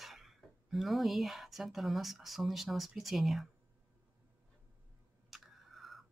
Ну и центр у нас солнечного сплетения.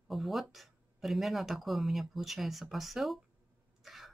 Вот примерно такой у меня получается посыл.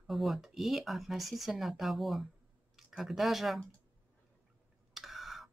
Вот. И относительно того, когда же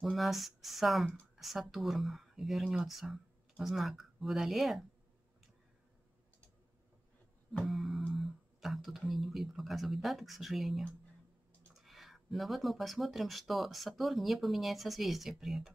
у нас сам Сатурн вернется в знак Водолея, так, тут мне не будет показывать даты, к сожалению. Но вот мы посмотрим, что Сатурн не поменяет созвездие при этом.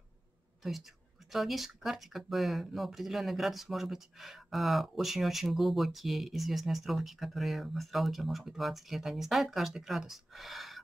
То есть астрологической карте как бы ну, определенный градус может быть а, очень-очень глубокие известные астрологи, которые в астрологии, может быть, 20 лет, они знают каждый градус.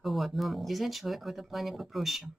Вот, но дизайн человека в этом плане попроще.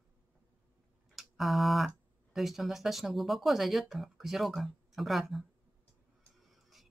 А, то есть он достаточно глубоко зайдет там, в Козерога обратно.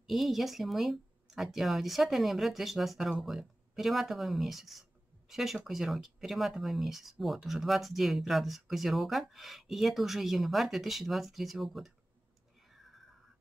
И если мы от 10 а, ноября 2022 года перематываем месяц, все еще в Козероге, перематываем месяц, вот уже 29 градусов Козерога, и это уже январь 2023 года.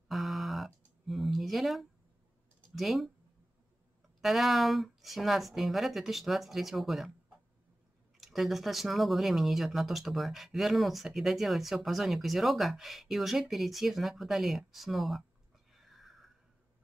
А, неделя, день, тогда 17 января 2023 года. То есть достаточно много времени идет на то, чтобы вернуться и доделать все по зоне Козерога и уже перейти в знак Водолея снова.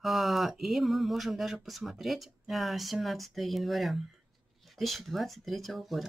А, и мы можем даже посмотреть 17 а, января 2023 года.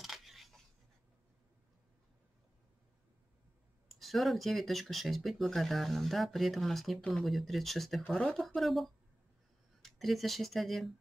49.6. Быть благодарным. Да? При этом у нас Нептун будет в 36-х воротах в рыбах. 36.1.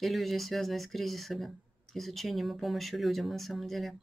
Иллюзии, связанные с кризисами изучением и помощью людям на самом деле.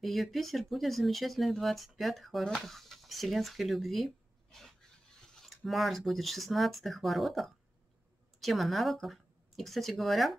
Юпитер будет в замечательных 25-х воротах вселенской любви. Марс будет в 16-х воротах. Тема навыков. И, кстати говоря,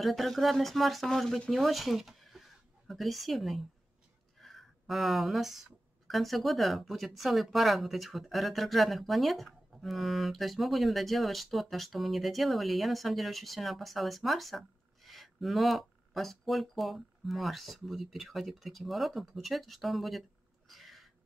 ретроградность Марса может быть не очень агрессивной. А у нас в конце года будет целый парад вот этих вот ретроградных планет. То есть мы будем доделывать что-то, что мы не доделывали. Я на самом деле очень сильно опасалась Марса, но поскольку Марс будет переходить по таким воротам, получается, что он будет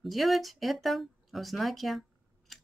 делать это в знаке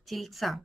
Тельца.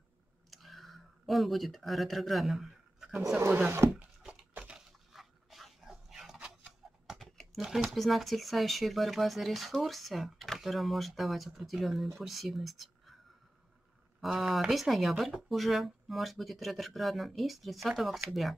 Он будет ретроградным в конце года. Но, в принципе, знак Тельца еще и борьба за ресурсы, которая может давать определенную импульсивность. А весь ноябрь уже Марс будет ретроградным и с 30 октября.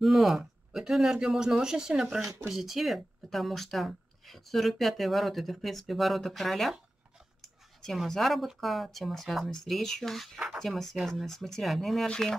Но Эту энергию можно очень сильно прожить в позитиве, потому что 45-е ворота – это, в принципе, ворота короля. Тема заработка, тема, связанная с речью, тема, связанная с материальной энергией.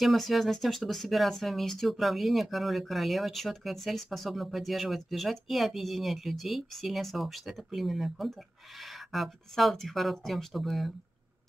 Тема связана с тем, чтобы собираться вместе, управление, король и королева, четкая цель, способна поддерживать, сближать и объединять людей в сильное сообщество. Это племенный контур. А, потенциал этих ворот тем, чтобы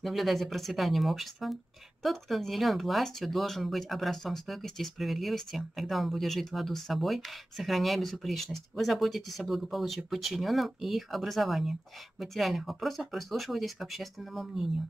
наблюдать за процветанием общества. Тот, кто наделен властью, должен быть образцом стойкости и справедливости. Тогда он будет жить в ладу с собой, сохраняя безупречность. Вы заботитесь о благополучии подчиненным и их образовании. В материальных вопросах прислушивайтесь к общественному мнению.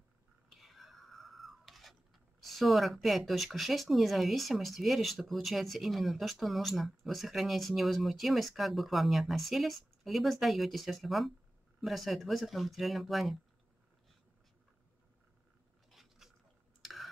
45.6. Независимость. Верить, что получается именно то, что нужно. Вы сохраняете невозмутимость, как бы к вам ни относились, либо сдаетесь, если вам бросают вызов на материальном плане.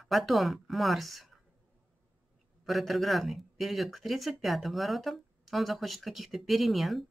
Потом Марс ретроградный перейдет к 35 воротам. Он захочет каких-то перемен.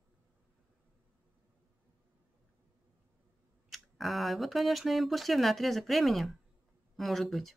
А вот, конечно, импульсивный отрезок времени может быть.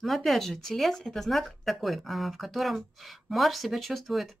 Но опять же, телец – это знак такой, а, в котором Марс себя чувствует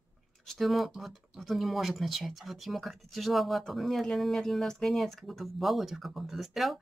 что ему вот, вот он не может начать. Вот ему как-то тяжеловато, он медленно-медленно разгоняется, как будто в болоте в каком-то застрял.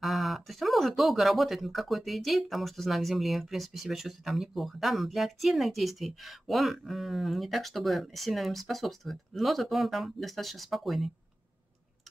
А, то есть он может долго работать над какой-то идеей, потому что знак Земли, в принципе, себя чувствует там неплохо, да, но для активных действий он м, не так, чтобы сильно им способствует, но зато он там достаточно спокойный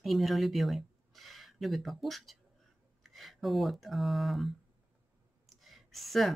и миролюбивый. Любит покушать. Вот. С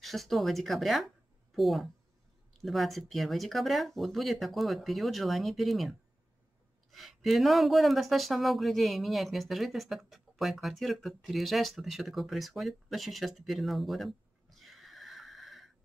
6 декабря по 21 декабря вот будет такой вот период желания перемен. Перед Новым годом достаточно много людей меняет место жительства, кто-то покупает квартиры, кто-то переезжает, что-то еще такое происходит. Очень часто перед Новым годом.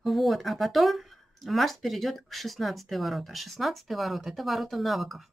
Вот, а потом Марс перейдет в 16 ворота. 16 ворота – это ворота навыков.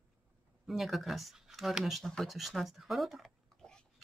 Мне как раз Лагнеш находится в 16 воротах,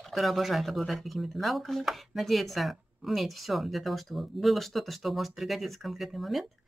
который обожает обладать какими-то навыками, надеется иметь все для того, чтобы было что-то, что может пригодиться в конкретный момент –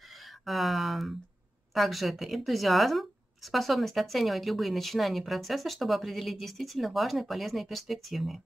также это энтузиазм, способность оценивать любые начинания и процессы, чтобы определить действительно важные, полезные и перспективные.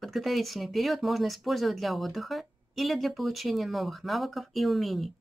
Подготовительный период можно использовать для отдыха или для получения новых навыков и умений,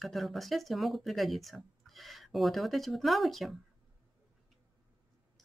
которые впоследствии могут пригодиться. Вот, и вот эти вот навыки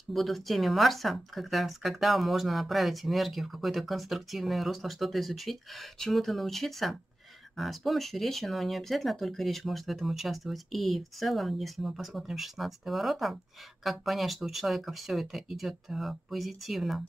будут в теме Марса, когда, когда можно направить энергию в какое-то конструктивное русло, что-то изучить, чему-то научиться – а, с помощью речи, но не обязательно только речь может в этом участвовать. И в целом, если мы посмотрим 16 ворота, как понять, что у человека все это идет э, позитивно.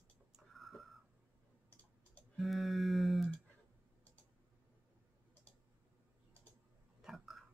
Так.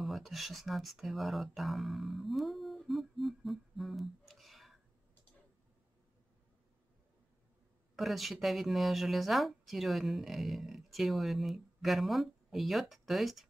Вот, 16 ворота. Паращитовидная железа, тиреоидный, э, тиреоидный гормон, йод, то есть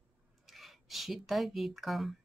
щитовидка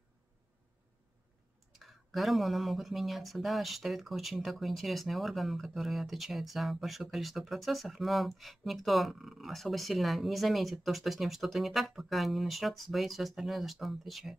гормоны могут меняться, да, щитовидка очень такой интересный орган, который отвечает за большое количество процессов, но никто особо сильно не заметит то, что с ним что-то не так, пока не начнет сбоить все остальное, за что он отвечает.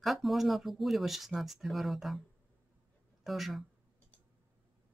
Как можно выгуливать 16 ворота? Тоже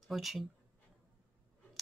очень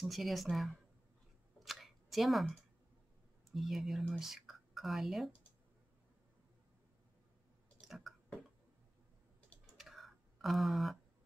интересная тема. Я вернусь к Кале. А,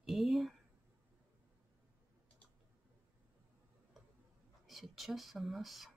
и сейчас у нас...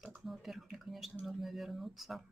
Так, ну, во-первых, мне, конечно, нужно вернуться.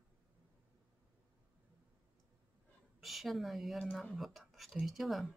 Вообще, наверное, вот, что я сделаю.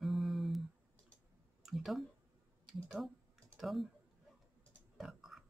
Не то, не то, не то. Так,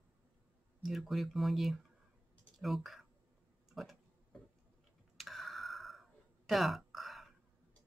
Меркурий, помоги. Рук. Так,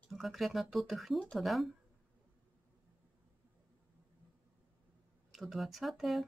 ну конкретно тут их нету, да? Тут 20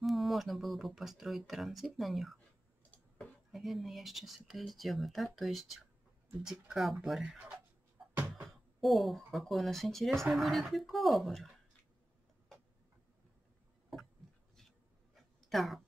Можно было бы построить транзит на них. Наверное, я сейчас это и сделаю, да? То есть декабрь. Ох, какой у нас интересный будет декабрь. Так.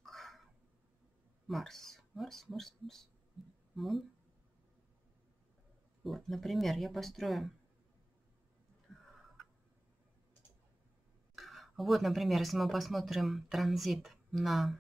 Марс. Марс, Марс, Марс. Мун. Вот, например, я построю. Вот, например, если мы посмотрим транзит на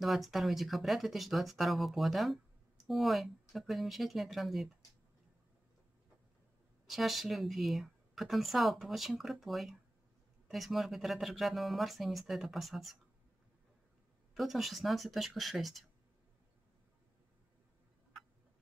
22 декабря 2022 года. Ой, какой замечательный транзит. Чаша любви. Потенциал-то очень крутой. То есть, может быть, ретроградного Марса не стоит опасаться. Тут он 16.6.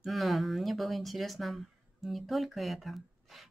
Но мне было интересно не только это.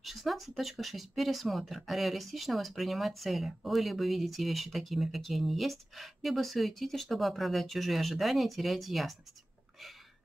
16.6. Пересмотр. Реалистично воспринимать цели. Вы либо видите вещи такими, какие они есть, либо суетите, чтобы оправдать чужие ожидания, теряете ясность.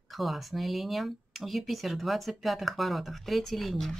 Классная линия. Юпитер в 25-х воротах. Третья линия.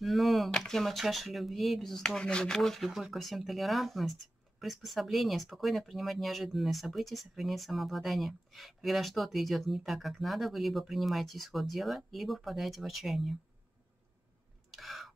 Ну, тема чаши любви, безусловно, любовь, любовь ко всем толерантность приспособление, спокойно принимать неожиданные события, сохранять самообладание. Когда что-то идет не так, как надо, вы либо принимаете исход дела, либо впадаете в отчаяние.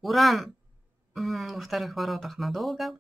Уран во вторых воротах надолго.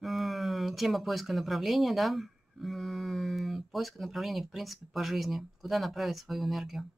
Тема поиска направления, да, поиска направления, в принципе, по жизни, куда направить свою энергию.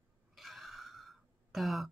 Так,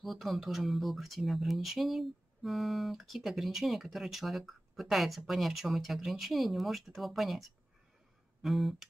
Плутон тоже бы в теме ограничений. Какие-то ограничения, которые человек пытается понять, в чем эти ограничения, не может этого понять.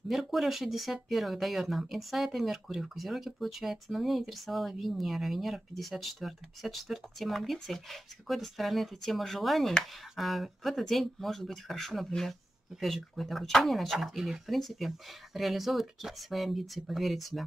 Меркурий 61 дает нам инсайты, Меркурий в Козероге получается, но меня интересовала Венера, Венера в 54 54 тема амбиций, с какой-то стороны это тема желаний, а в этот день может быть хорошо, например, опять же, какое-то обучение начать или, в принципе, реализовывать какие-то свои амбиции, поверить в себя.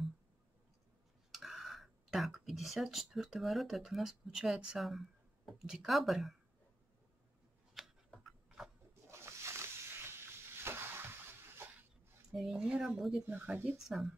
Так, 54 ворота, это у нас получается декабрь, Венера будет находиться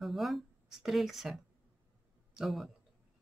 в Стрельце. Вот.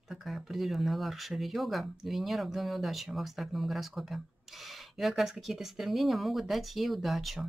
Такая определенная ларшери йога. Венера в доме удачи в абстрактном гороскопе. И как раз какие-то стремления могут дать ей удачу.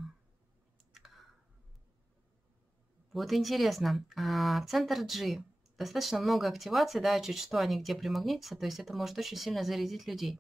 Вот интересно. А, центр G. Достаточно много активации, да, чуть что они где примагнитятся, то есть это может очень сильно зарядить людей.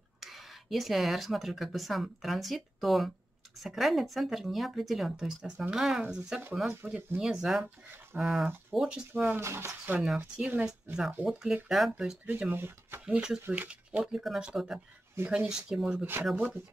Если рассматривать как бы сам транзит, то Сакральный центр не определен, то есть основная зацепка у нас будет не за а, творчество, сексуальную активность, за отклик, да, то есть люди могут не чувствовать отклика на что-то, механически, может быть, работать.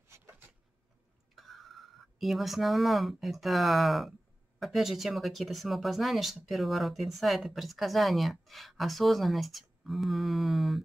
И в основном это, опять же, тема какие-то самопознания, что первый ворот, инсайты, предсказания, осознанность,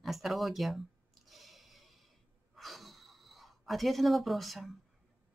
астрология, ответы на вопросы,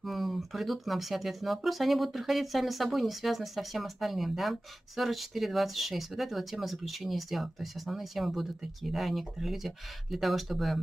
придут к нам все ответы на вопросы, они будут приходить сами собой, не связаны со всем остальным, да. 44-26, вот это вот тема заключения сделок, то есть основные темы будут такие, да, некоторые люди для того, чтобы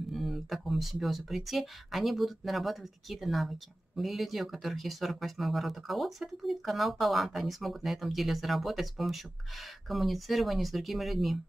к такому симбиозу прийти, они будут нарабатывать какие-то навыки. Для людей, у которых есть 48 ворота колодца, это будет канал таланта. Они смогут на этом деле заработать с помощью коммуницирования с другими людьми.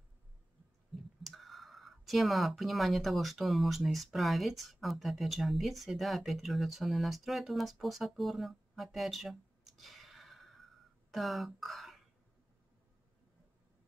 Тема понимания того, что можно исправить. А вот опять же амбиции, да, опять революционный настрой, это у нас по Сатурну, опять же. Так.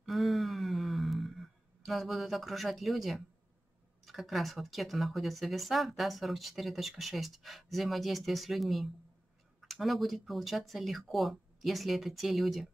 М-м-м. Нас будут окружать люди, как раз вот кету находится в весах, да, 44.6, взаимодействие с людьми, оно будет получаться легко, если это те люди.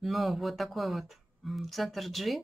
Но вот такой вот центр G,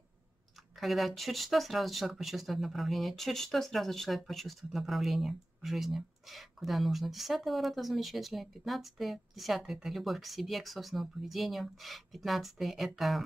когда чуть что, сразу человек почувствует направление, чуть что, сразу человек почувствует направление в жизни, куда нужно. Десятые ворота замечательные, пятнадцатые. Десятые – это любовь к себе, к собственному поведению. Пятнадцатые – это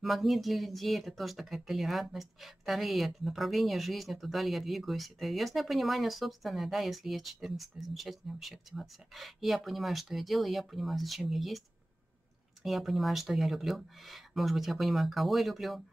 Магнит для людей – это тоже такая толерантность. Вторые – это направление жизни, туда ли я двигаюсь. Это ясное понимание собственное, да, если есть 14 замечательная вообще активация. И я понимаю, что я делаю, я понимаю, зачем я есть. Я понимаю, что я люблю. Может быть, я понимаю, кого я люблю.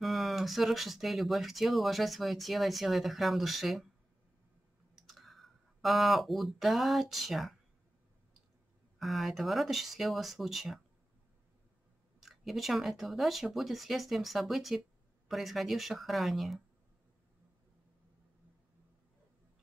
46 любовь к телу, уважать свое тело. Тело – это храм души. А, удача а, – это ворота счастливого случая. И причем эта удача будет следствием событий, происходивших ранее.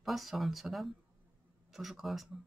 По солнцу, да? Тоже классно.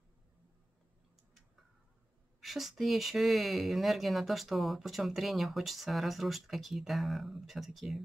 Шестые еще и энергия на то, что путем трения хочется разрушить какие-то все-таки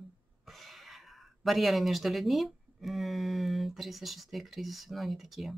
барьеры между людьми. 36-е кризисы, ну, они такие,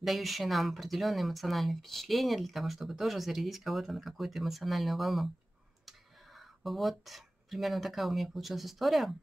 дающие нам определенные эмоциональные впечатления для того, чтобы тоже зарядить кого-то на какую-то эмоциональную волну. Вот примерно такая у меня получилась история.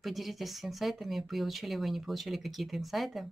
Поделитесь инсайтами, получили вы, не получили какие-то инсайты.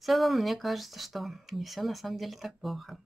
В целом, мне кажется, что не все на самом деле так плохо.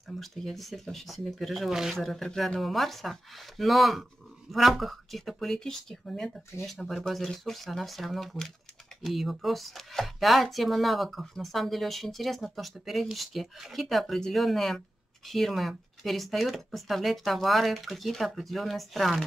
Потому что я действительно очень сильно переживала из-за ретроградного Марса. Но в рамках каких-то политических моментов, конечно, борьба за ресурсы, она все равно будет. И вопрос, да, тема навыков. На самом деле очень интересно то, что периодически какие-то определенные фирмы перестают поставлять товары в какие-то определенные страны.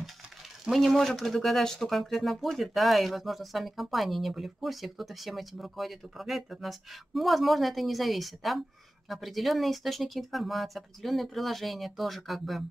Мы не можем предугадать, что конкретно будет, да, и, возможно, сами компании не были в курсе, кто-то всем этим руководит, управляет от нас. Ну, возможно, это не зависит, да. Определенные источники информации, определенные приложения тоже как бы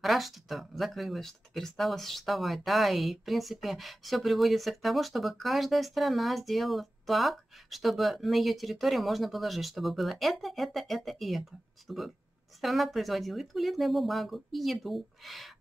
раз что-то закрылось, что-то перестало существовать, да, и, в принципе, все приводится к тому, чтобы каждая страна сделала так, чтобы на ее территории можно было жить, чтобы было это, это, это и это, чтобы страна производила и туалетную бумагу, и еду,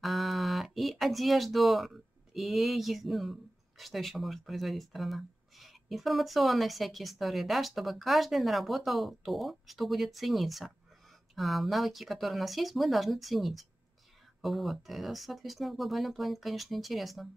а, и одежду, и ну, что еще может производить страна? Информационные всякие истории, да, чтобы каждый наработал то, что будет цениться. А, навыки, которые у нас есть, мы должны ценить. Вот, это, соответственно, в глобальном плане, конечно, интересно.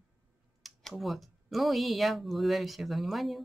Вот. Ну и я благодарю всех за внимание.